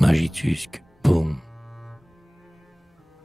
Agitusque, boum.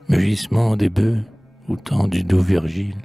Mugissement des bœufs, au temps du doux Virgile,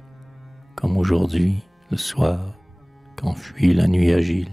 comme aujourd'hui, le soir, quand fuit la nuit agile,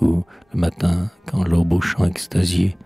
ou le matin, quand l'aube au champ extasié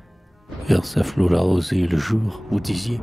verse à flot la rosée le jour, vous disiez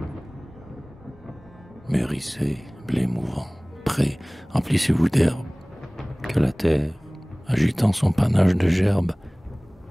Mûrissez, blé mouvant, prêt, emplissez-vous d'herbe, que la terre, agitant son panache de gerbes,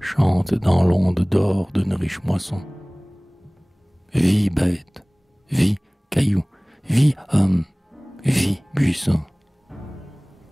chante dans l'onde d'or d'une riche moisson. Vie bête, vie caillou, vie homme, vie buisson.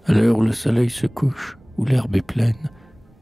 À l'heure où le soleil se couche, où l'herbe est pleine,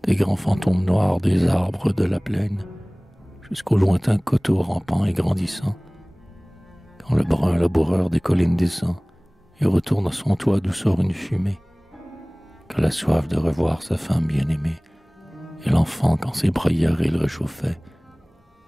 des grands fantômes noirs des arbres de la plaine, jusqu'au lointain coteau rampant et grandissant, quand le brun laboureur des collines descend et retourne à son toit d'où sort une fumée, que la soif de revoir sa femme bien-aimée, et l'enfant quand ses bras il réchauffait,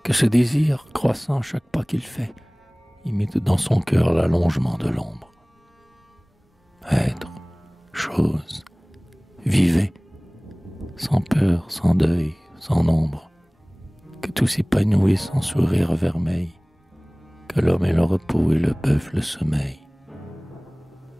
que ce désir, croissant chaque pas qu'il fait, imite dans son cœur l'allongement de l'ombre. Être, chose, vivez, sans peur, sans deuil, sans ombre, que tout s'épanouisse sans sourire vermeil, que l'homme ait le repos et le bœuf le sommeil.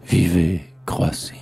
Vivez, croissez,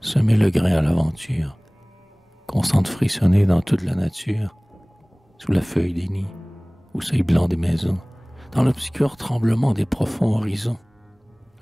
semez le grain à l'aventure, qu'on sente frissonner dans toute la nature, sous la feuille des nids, au seuil blanc des maisons, dans l'obscur tremblement des profonds horizons,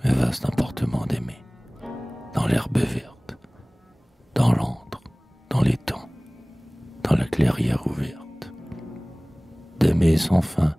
un vaste emportement d'aimer, dans l'herbe verte, dans l'antre, dans l'étang, dans la clairière ouverte, d'aimer sans fin,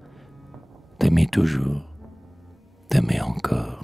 d'aimer toujours, d'aimer encore,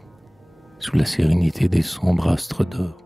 sous la sérénité des sombres astres d'or.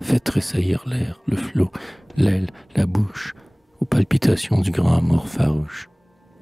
Faites tressaillir l'air, le flot, l'aile, la bouche, aux palpitations du grand amour farouche,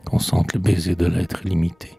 qu'on sente le baiser de l'être illimité.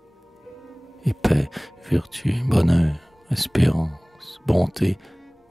Et paix, vertu, bonheur, espérance, bonté,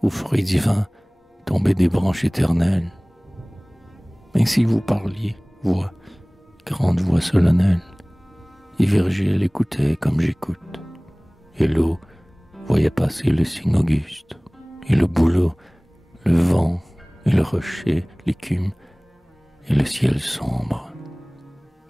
aux fruits divins tombés des branches éternelles. Mais si vous parliez, voix, grande voix solennelle, et Virgile écoutait comme j'écoute, et l'eau voyait passer le signe auguste, et le boulot, le vent, et le rocher, l'écume, et le ciel sombre.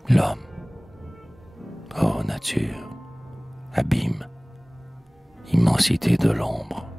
L'homme, oh nature, abîme, immensité de l'ombre.